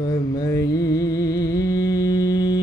فمن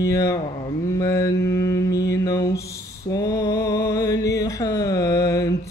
يعمل من الصالحات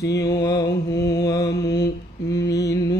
وهو مؤمن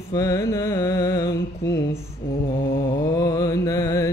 فلا كفران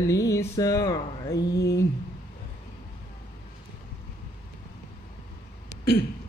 لسعيه.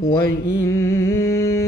وإنا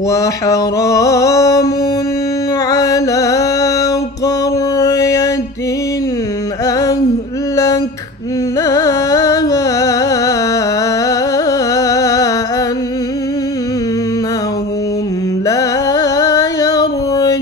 وحرام على قرية أهلكناها لا يرجعون.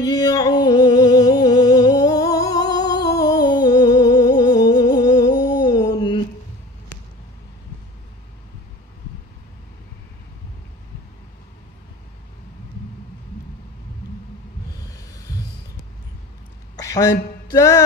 حتى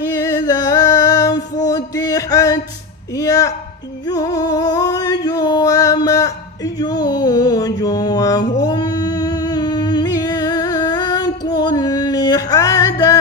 إذا فتحت يأجوج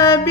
حدب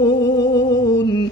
ينسلون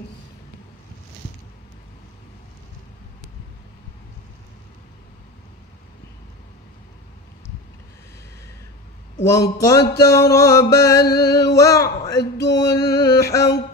واقترب الوعد الحق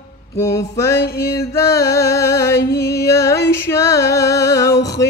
فإذا هي شاخصة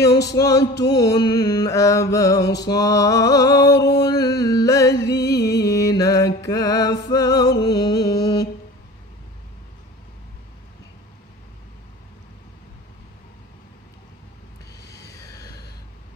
أبصار الذين كفروا.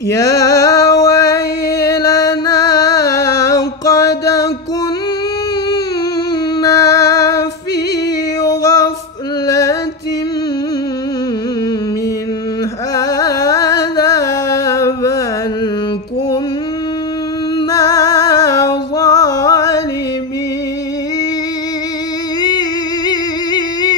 يا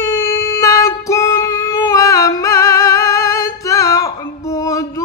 إنكم وما تعبدون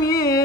من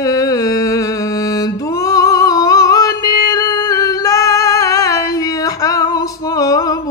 دون الله حصب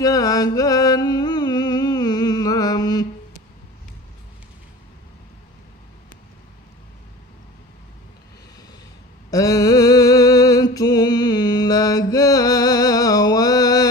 جهنم. أنتم لها واردون.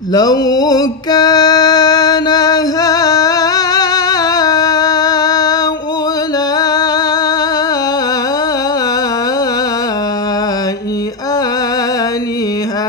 لو كان هؤلاء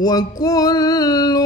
وكل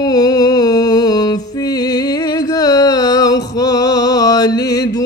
فيها خالدون